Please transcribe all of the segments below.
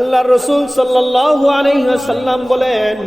আল্লাহ রসুল বলেন,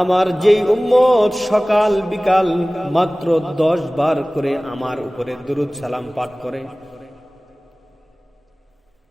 আমার যেই উম্মত সকাল বিকাল মাত্র দশ বার করে আমার উপরে দুরুদ সালাম পাঠ করে।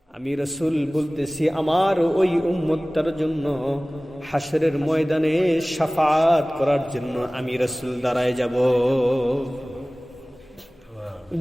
আমি রসুল বলতেছি, আমার ওই উম্মতটার জন্য হাসরের ময়দানে সাফাত করার জন্য আমি রসুল দাঁড়ায় যাব।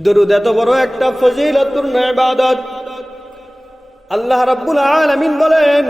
দরুদ এত বড় একটা ফজিলতুর ইবাদত। আল্লাহ রাব্বুল আলামিন বলেন,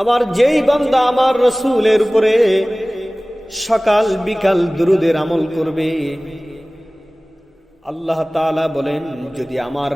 আমার যেই বান্দা আমার রসুলের উপরে সকাল বিকাল দুরুদের আমল করবে, আল্লাহ তাআলা বলেন, যদি আমার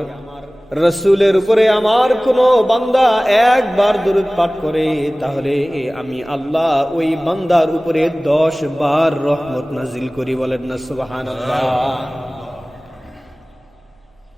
রসুলের উপরে আমার কোন বান্দা একবার দরুদ পাঠ করে, তাহলে আমি আল্লাহ ওই বান্দার উপরে দশ বার রহমত নাজিল করি বলেন না সুবাহান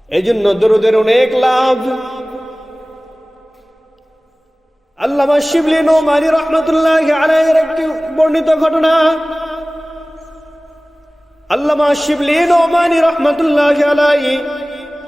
এই জন্য দরুদের অনেক লাভ। আল্লামা শিবলি নোমানি রহমতুল্লাহ আলাইয়ের একটি বর্ণিত ঘটনা। আল্লামা শিবলি নোমানি রহমতুল্লাহ আলাই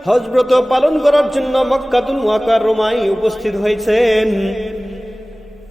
হজব্রত পালন করার জন্য মক্কাতুল ওয়াকার রোমাই উপস্থিত হয়েছেন।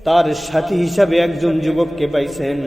তার সাথী হিসাবে একজন যুবককে পাইছেন।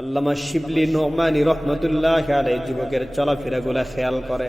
আল্লামা শিবলি নোমানি রহমতুল্লাহ আলাই যুবকের চলাফেরা গুলা খেয়াল করে।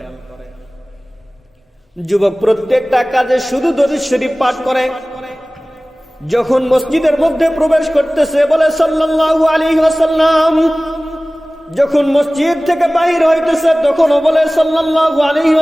যুবক প্রত্যেকটা কাজে শুধু দরিদ শরীফ পাঠ করে। যখন মসজিদের মধ্যে প্রবেশ করতেছে, বলে সাল্লাল্লাহু আলাইহি যখন মসজিদ থেকে বাহির হইতেছে, তখনও বলে সাল্লাল্লাহু আলাইহি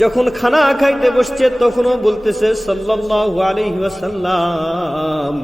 যখন খানা খাইতে বসছে, তখনও বলতেছে সাল্লাল্লাহু আলাইহি ওয়াসাল্লাম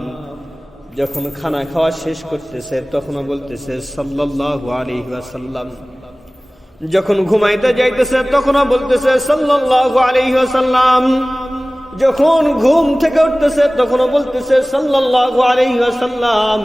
যখন খানা খাওয়া শেষ করতেছে, তখনও বলতেছে আলাইহি ওয়াসাল্লাম। যখন ঘুমাইতে যাইতেছে, তখনও বলতেছে আলাইহি ওয়াসাল্লাম। যখন ঘুম থেকে উঠতেছে, তখনও বলতেছে আলাইহি ওয়াসাল্লাম।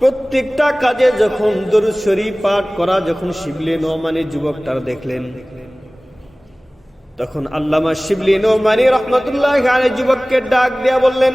প্রত্যেকটা কাজে যখন দরুদ শরীফ পাঠ করা, যখন শিবলি নোমানি যুবকটার দেখলেন, তখন আল্লামা শিবলি নোমানি রহমতুল্লাহ আলী যুবককে ডাক দেয়া বললেন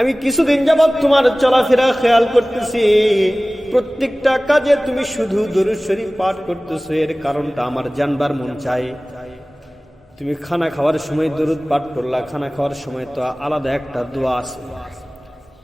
আমি কিছুদিন যাবৎ তোমার চলাফেরা খেয়াল করতেছি। প্রত্যেকটা কাজে তুমি শুধু দরুদ শরীফ পাঠ করতেছো, এর কারণটা আমার জানবার মন চাই তুমি খানা খাওয়ার সময় দরুদ পাঠ করলা, খানা খাওয়ার সময় তো আলাদা একটা দোয়া আছে।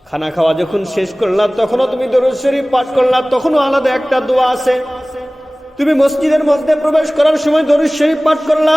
খানা খাওয়া যখন শেষ করলা, তখনও তুমি দরুদ শরীফ পাঠ করলা, তখনও আলাদা একটা দোয়া আছে। তুমি মসজিদের মধ্যে প্রবেশ করার সময় দরুদ শরীফ পাঠ করলা,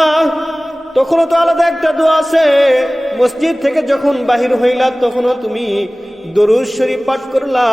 তখনও তো আলাদা একটা দোয়া আছে। মসজিদ থেকে যখন বাহির হইলা, তখনও তুমি দরুদ শরীফ পাঠ করলা।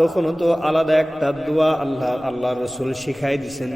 তখনও তো আলাদা একটা দোয়া আল্লাহ আল্লাহ রসুল শিখাই দিছেন।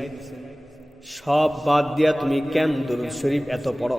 সব বাদ দিয়া তুমি কেন দরুদ শরীফ এত পড়ো?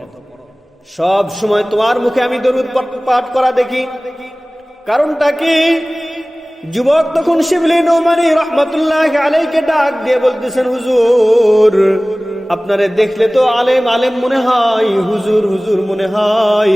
সব সময় তোমার মুখে আমি দরুদ পাঠ করা দেখি। কারণটা কি? যুবক তখন শিবলি নৌমানি রহমতুল্লাহ আলাইকে ডাক দিয়ে বলতেছেন, হুজুর আপনারে দেখলে তো আলেম আলেম মনে হয়, হুজুর হুজুর মনে হয়।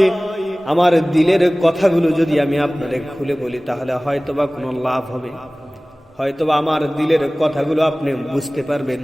আমার দিলের কথাগুলো যদি আমি আপনারে খুলে বলি, তাহলে হয়তোবা কোনো লাভ হবে। হয়তোবা আমার দিলের কথাগুলো আপনি বুঝতে পারবেন।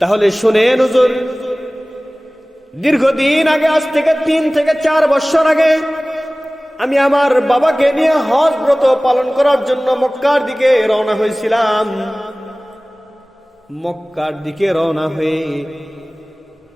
তাহলে শোনেন হুজুর, দীর্ঘদিন আগে, আজ থেকে তিন থেকে চার বছর আগে, আমি আমার বাবাকে নিয়ে হজ ব্রত পালন করার জন্য মক্কার দিকে রওনা হয়েছিলাম। মক্কার দিকে রওনা হয়ে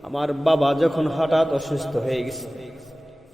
আমার বাবা যখন হঠাৎ অসুস্থ হয়ে গেছে,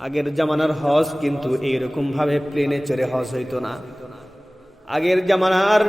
আগের জামানার হজ কিন্তু এইরকম ভাবে প্লেনে চড়ে হজ হইতো না। আগের জামানার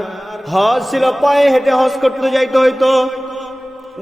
হজ ছিল, পায়ে হেঁটে হজ করতে যাইতে হইতো।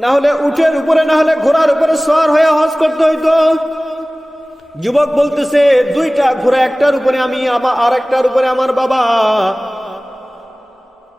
না হলে উঠের উপরে, না হলে ঘোড়ার উপরে সওয়ার হয়ে হজ করতে হইতো। যুবক বলতেছে, দুইটা ঘোড়া একটার উপরে আমি আমার আর একটার উপরে আমার বাবা।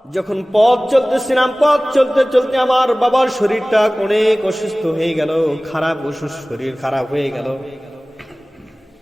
যখন পথ চলতেছিলাম, পথ চলতে চলতে আমার বাবার শরীরটা অনেক অসুস্থ হয়ে গেল, খারাপ অসুস্থ, শরীর খারাপ হয়ে গেল।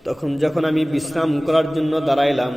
তখন যখন আমি বিশ্রাম করার জন্য দাঁড়াইলাম,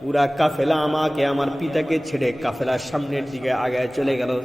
পুরা কাফেলা আমাকে, আমার পিতাকে ছেড়ে কাফেলার সামনের দিকে আগায় চলে গেল।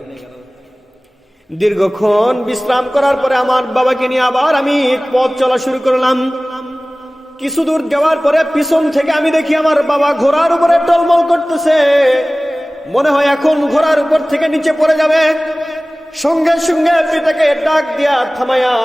দীর্ঘক্ষণ বিশ্রাম করার পরে আমার বাবাকে নিয়ে আবার আমি পথ চলা শুরু করলাম। কিছু দূর যাওয়ার পরে পিছন থেকে আমি দেখি আমার বাবা ঘোড়ার উপরে টলমল করতেছে। মনে হয় এখন ঘোড়ার উপর থেকে নিচে পড়ে যাবে। সঙ্গে সঙ্গে পিতাকে ডাক দিয়া থামায়া,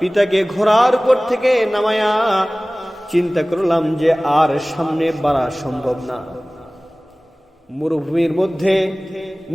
পিতাকে ঘোড়ার উপর থেকে নামায়া চিন্তা করলাম যে আর সামনে বাড়া সম্ভব না। মরুভূমির মধ্যে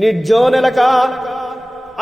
নির্জন এলাকা,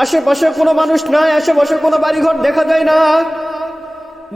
আশেপাশে কোনো মানুষ নাই, আশেপাশে কোনো বাড়িঘর দেখা যায় না।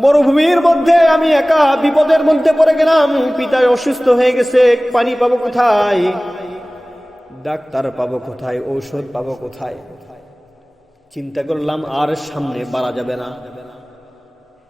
মরুভূমির মধ্যে আমি একা বিপদের মধ্যে পড়ে গেলাম পিতায় অসুস্থ হয়ে গেছে, পানি পাবো কোথায়? ডাক্তার পাবো কোথায়? ঔষধ পাবো কোথায়? চিন্তা করলাম আর সামনে বাড়া যাবে না।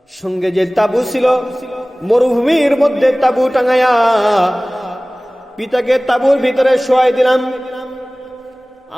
সঙ্গে যে তাবু ছিল, মরুভূমির মধ্যে তাবু টাঙায়া পিতাকে তাবুর ভিতরে শোয়াই দিলাম।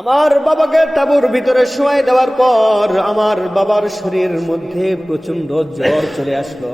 আমার বাবাকে তাবুর ভিতরে শোয়াই দেওয়ার পর আমার বাবার শরীরের মধ্যে প্রচণ্ড জ্বর চলে আসলো।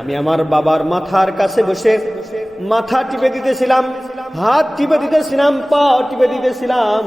আমি আমার বাবার মাথার কাছে বসে মাথা টিপে দিতেছিলাম, হাত টিপে দিতেছিলাম, পা টিপে দিতেছিলাম।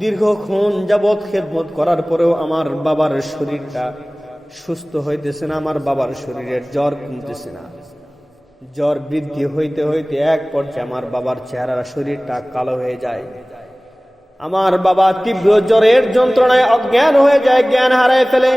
দীর্ঘক্ষণ যাবৎ খেদমত করার পরেও আমার বাবার শরীরটা সুস্থ হইতেছে না, আমার বাবার শরীরের জ্বর কমতেছে না। জ্বর বৃদ্ধি হইতে হইতে এক পর্যায়ে আমার বাবার চেহারা শরীরটা কালো হয়ে যায়। আমার বাবা তীব্র জ্বরের যন্ত্রণায় অজ্ঞান হয়ে যায়, জ্ঞান হারায় ফেলে।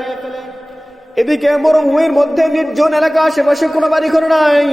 এদিকে মরুভূমির মধ্যে নির্জন এলাকা, আশেপাশে কোনো বাড়ি ঘর নাই।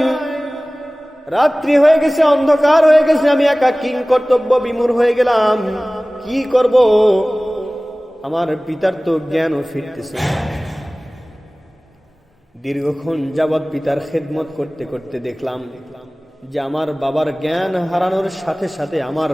রাত্রি হয়ে গেছে, অন্ধকার হয়ে গেছে, আমি একা কিং কর্তব্য বিমূর হয়ে গেলাম। কি করব? আমার পিতার তো জ্ঞানও ফিরতেছে। দীর্ঘক্ষণ যাবৎ পিতার খেদমত করতে করতে দেখলাম যে আমার বাবার জ্ঞান হারানোর সাথে সাথে আমার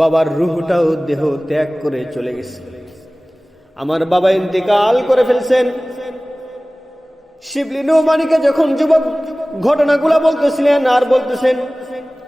বাবার রুহটাও দেহ ত্যাগ করে চলে গেছে। আমার বাবা ইন্তেকাল করে ফেলছেন। শিবলি নৌমানিকে যখন যুবক ঘটনাগুলা বলতেছিলেন আর বলতেছেন,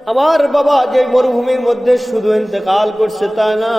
আমার বাবা যে মরুভূমির মধ্যে শুধু ইন্তেকাল করছে তা না,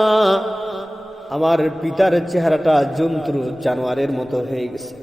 আমার পিতার চেহারাটা জন্তু জানোয়ারের মতো হয়ে গেছে।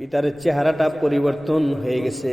পিতার চেহারাটা পরিবর্তন হয়ে গেছে।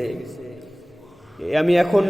আমি এখন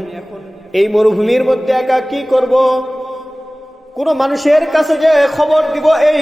এই মরুভূমির মধ্যে একা কি করব? কোন মানুষের কাছে যে খবর দিব, এই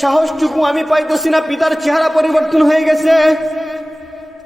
সাহসটুকু আমি পাইতেছি না, পিতার চেহারা পরিবর্তন হয়ে গেছে।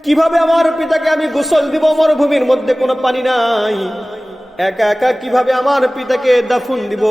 কীভাবে আমার পিতাকে আমি গোসল দিব? মরুভূমির মধ্যে কোনো পানি নাই। একা একা কীভাবে আমার পিতাকে দাফন দিব?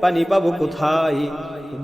পানি পাবো কোথায়?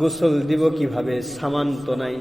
গোসল দিব কীভাবে? সামান তো নাই।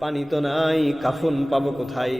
পানি তো নাই, কাফন পাবো কোথায়?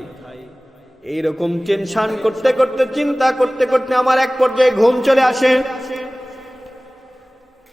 এইরকম টেনশন করতে করতে, চিন্তা করতে করতে আমার এক পর্যায়ে ঘুম চলে আসে।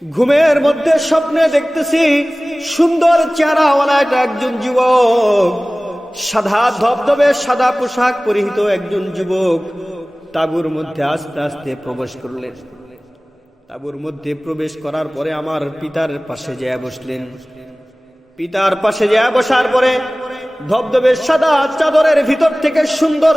ঘুমের মধ্যে স্বপ্নে দেখতেছি, সুন্দর চেহারাওয়ালা একটা একজন যুবক, সাদা ধবধবে সাদা পোশাক পরিহিত একজন যুবক, তাবুর মধ্যে আস্তে আস্তে প্রবেশ করলেন। তাবুর মধ্যে প্রবেশ করার পরে আমার পিতার পাশে যায় বসলেন। পিতার পাশে যায় বসার পরে ধবধবে সাদা চাদরের ভিতর থেকে সুন্দর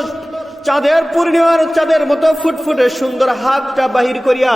চাঁদের পূর্ণিমার চাঁদের মতো ফুটফুটে সুন্দর হাতটা বাহির করিয়া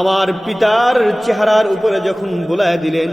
আমার পিতার চেহারার উপরে যখন বোলায় দিলেন,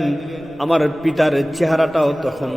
আমার পিতার চেহারাটাও তখন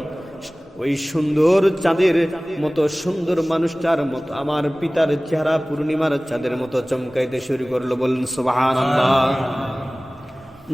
ওই সুন্দর চাঁদের মতো সুন্দর মানুষটার মতো, আমার পিতার চেহারা পূর্ণিমার চাঁদের মতো চমকাইতে শুরু করল। বললেন সুবাহান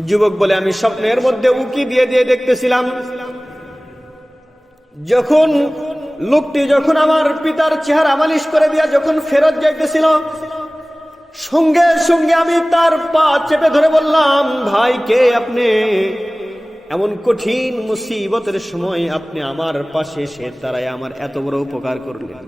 যুবক বলে, আমি স্বপ্নের মধ্যে উকি দিয়ে দিয়ে দেখতেছিলাম, যখন লোকটি যখন আমার পিতার চেহারা মালিশ করে দিয়া যখন ফেরত যাইতেছিল, সঙ্গে সঙ্গে আমি তার পা চেপে ধরে বললাম, ভাই, কে আপনি? এমন কঠিন মুসিবতের সময় আপনি আমার পাশে এসে তারাই আমার এত বড় উপকার করলেন।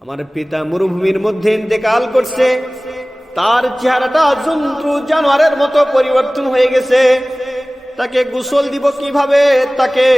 আমার পিতা মরুভূমির মধ্যে ইন্তেকাল করছে তার চেহারাটা জন্তু জানোয়ারের মতো পরিবর্তন হয়ে গেছে। তাকে গোসল দিব কীভাবে? তাকে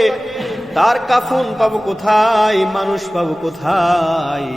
তার কাফন পাবো কোথায়? মানুষ পাবো কোথায়?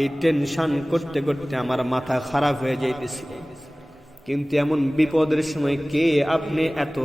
এই টেনশন করতে করতে আমার মাথা খারাপ হয়ে যাইতেছিল কিন্তু এমন বিপদের সময় কে আপনি এত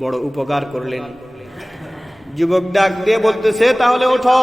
বড় উপকার করলেন? যুবক ডাক দিয়ে বলতেছে, তাহলে ওঠো।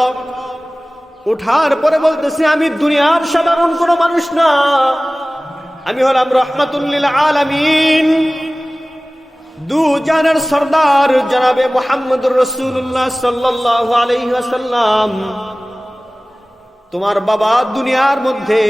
ওঠার পরে বলতেছে, আমি দুনিয়ার সাধারণ কোনো মানুষ না। আমি হলাম রহমাতুল্লিল আলামিন। দু জানার সর্দার জনাবে মোহাম্মদুর রসুল্লাহ সাল্লাহ আলহাসাল্লাম তোমার বাবা দুনিয়ার মধ্যে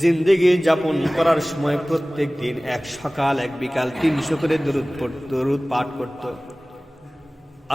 জিন্দেগি যাপন করার সময় প্রত্যেক দিন এক সকাল, এক বিকাল তিনশো করে দরুদ দরুদ পাঠ করত।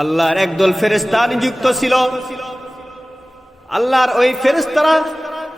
আল্লাহর একদল ফেরেস্তা নিযুক্ত ছিল। আল্লাহর ওই ফেরেস্তারা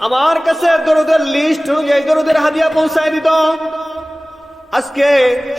আমার কাছে দরুদের লিস্ট অনুযায়ী দরুদের হাদিয়া পৌঁছায় দিত। আজকে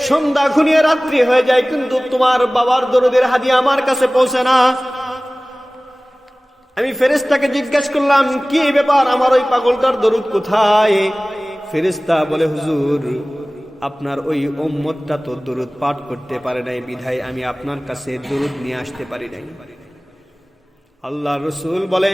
সন্ধ্যা ঘুনিয়ে রাত্রি হয়ে যায়, কিন্তু তোমার বাবার দরুদের হাদিয়া আমার কাছে পৌঁছে না। আমি ফেরেস্তাকে জিজ্ঞেস করলাম, কি ব্যাপার? আমার ওই পাগলটার দরুদ কোথায়? ফেরেস্তা বলে, হুজুর, আপনার ওই উম্মতটা তো দরুদ পাঠ করতে পারে নাই, বিধায় আমি আপনার কাছে দরুদ নিয়ে আসতে পারি নাই। আল্লাহ রসুল বলে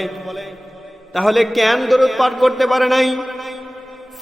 তাহলে কেন দরুদ পাঠ করতে পারে নাই?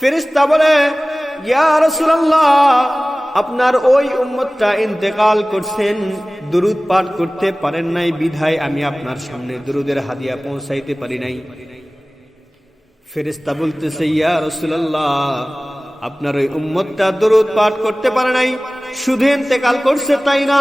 ফেরিস্তা বলে আপনার ওই উম্মতটা ইন্তেকাল করছেন, দুরুদ পাঠ করতে পারেন নাই, বিধায় আমি আপনার সামনে দুরুদের হাদিয়া পৌঁছাইতে পারি নাই। ফেরিস্তা বলতেছে, ইয়া রাসূলুল্লাহ, আপনার ওই উম্মতটা দরুদ পাঠ করতে পারে নাই। শুধু ইন্তেকাল করছে তাই না?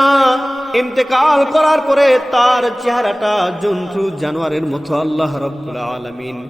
ইন্তেকাল করার পরে তার চেহারাটা জন্তু জানোয়ারের মতো, আল্লাহ রব্বুল আলামিন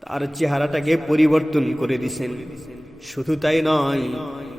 তার চেহারাটাকে পরিবর্তন করে দিছেন। শুধু তাই নয়,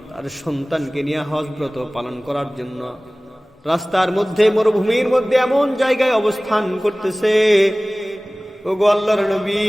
তার সন্তানকে নিয়ে হজব্রত পালন করার জন্য রাস্তার মধ্যে, মরুভূমির মধ্যে এমন জায়গায় অবস্থান করতেছে ও গো আল্লাহর নবী,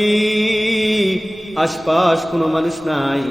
আশপাশ কোনো মানুষ নাই।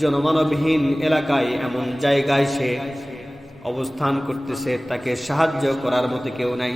জনমানবহীন এলাকায় এমন জায়গায় সে অবস্থান করতেছে, তাকে সাহায্য করার মতো কেউ নাই।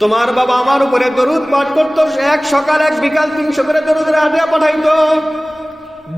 তোমার বাবা আমার উপরে দরুদ পাঠ করতো এক সকাল, এক বিকাল তিনশো করে দরুদের আদিয়া পাঠাইতো।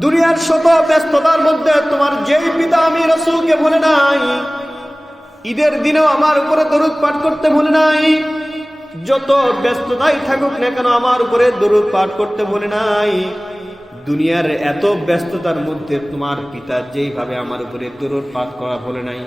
দুনিয়ার শত ব্যস্ততার মধ্যে তোমার যেই পিতা আমি রসুলকে বলে নাই, ঈদের দিনেও আমার উপরে দরুদ পাঠ করতে বলে নাই। যত ব্যস্ততাই থাকুক না কেন, আমার উপরে দরুদ পাঠ করতে বলে নাই। দুনিয়ার এত ব্যস্ততার মধ্যে তোমার পিতা যেইভাবে আমার উপরে দরুদ পাঠ করা বলে নাই,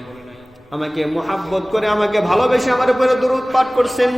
আমাকে মোহাব্বত করে আমাকে ভালোবেসে আমার উপরে দরুদ পাঠ করছেন।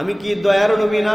আমি কি দয়ার নবী না?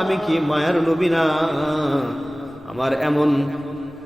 আমি কি মায়ার নবী না? আমার এমন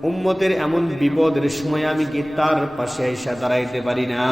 উম্মতের এমন বিপদের সময় আমি কি তার পাশে এসে দাঁড়াইতে পারি না?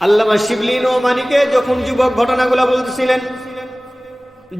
আল্লামা শিবলিন ও মানিকে যখন যুবক ঘটনাগুলা বলতেছিলেন,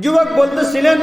যুবক বলতেছিলেন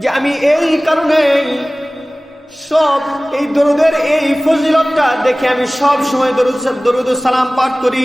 যে আমি এই কারণে সব এই দরুদের এই ফজিলতটা দেখে আমি সব সময় দরুদ দরুদ সালাম পাঠ করি।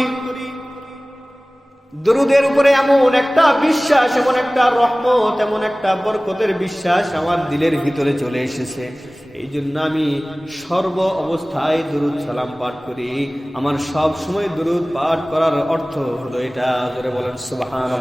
দরুদের উপরে এমন একটা বিশ্বাস, এমন একটা রহমত, এমন একটা বরকতের বিশ্বাস আমার দিলের ভিতরে চলে এসেছে। এই জন্য আমি সর্ব অবস্থায় দরুদ সালাম পাঠ করি। আমার সব সময় দরুদ পাঠ করার অর্থ হলো এটা। ধরে বলেন সুবাহান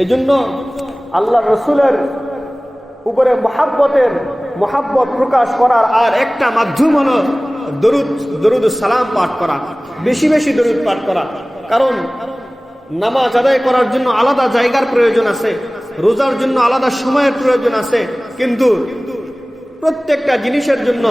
এই জন্য আল্লাহ রসুলের উপরে মহাব্বতের মহাব্বত প্রকাশ করার আর একটা মাধ্যম হলো দরুদ দরুদ সালাম পাঠ করা, বেশি বেশি দরুদ পাঠ করা। কারণ নামাজ আদায় করার জন্য আলাদা জায়গার প্রয়োজন আছে, রোজার জন্য আলাদা সময়ের প্রয়োজন আছে, কিন্তু প্রত্যেকটা জিনিসের জন্য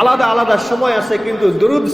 আলাদা আলাদা সময় আছে, কিন্তু দরুদ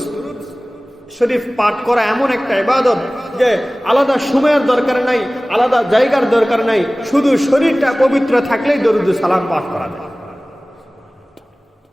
শরীফ পাঠ করা এমন একটা ইবাদত যে আলাদা সময়ের দরকার নাই, আলাদা জায়গার দরকার নাই, শুধু শরীরটা পবিত্র থাকলেই দরুদ সালাম পাঠ করা যায়।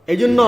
এই জন্য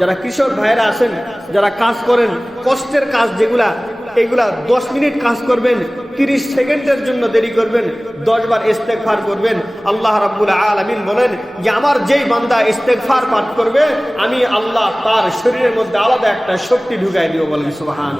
যারা কৃষক ভাইয়েরা আছেন, যারা কাজ করেন, কষ্টের কাজ যেগুলা এগুলা দশ মিনিট কাজ করবেন, তিরিশ সেকেন্ডের জন্য দেরি করবেন দশ বার ইস্তেকফার করবেন। আল্লাহ রাব্বুল আলামিন বলেন, যে আমার যেই বান্দা ইস্তেকফার পাঠ করবে, আমি আল্লাহ তার শরীরের মধ্যে আলাদা একটা শক্তি ঢুকাই দিব বলেন সুবহান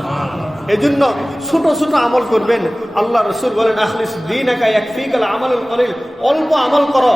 এজন্য ছোট ছোট আমল করবেন। আল্লাহ রসুল বলেন, আখলিস দিন একা এক ফিকাল আমল করিল অল্প আমল করো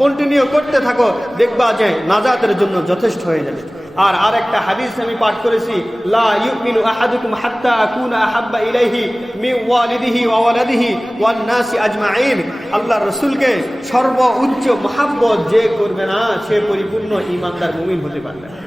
কন্টিনিউ করতে থাকো, দেখবা যে নাজাতের জন্য যথেষ্ট হয়ে যাবে। আর আরেকটা হাদিস আমি পাঠ করেছি, লা ইউমিনু আহাদুকুম হাত্তা আকুনা আহাব্বা ইলাইহি মিন ওয়ালিদিহি ওয়া ওয়ালাদিহি ওয়ান নাসি আজমাইন। আল্লাহ রাসূলকে সর্ব উচ্চ মহাব্বত যে করবে না, সে পরিপূর্ণ ঈমানদার মুমিন হতে পারবে না।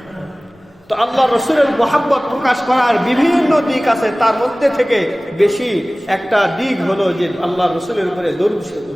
তো আল্লাহ রসুলের মোহাব্বত প্রকাশ করার বিভিন্ন দিক আছে, তার মধ্যে থেকে বেশি একটা দিক হলো যে আল্লাহ রসুলের উপরে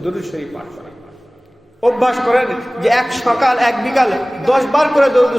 দরুদ শরীফ পাঠ করা। অভ্যাস করেন যে এক সকাল, এক বিকাল দশ বার করে দরুদ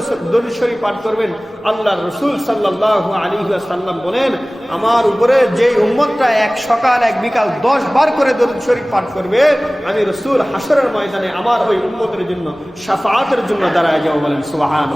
পাঠ করবেন। আল্লাহ রসুল সাল্লাহ আলী সাল্লাম বলেন, আমার উপরে যে উম্মতটা এক সকাল, এক বিকাল দশ বার করে দরুদ শরীফ পাঠ করবে, আমি রসুল হাসরের ময়দানে আমার ওই উম্মতের জন্য সাফাতের জন্য দাঁড়ায় যাব বলেন সুবাহান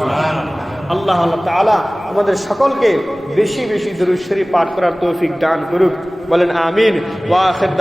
আল্লাহ আল্লাহ আমাদের সকলকে বেশি বেশি দরুদ পাঠ করার তৌফিক দান করুক। বলেন, আমিন। ওয়াখের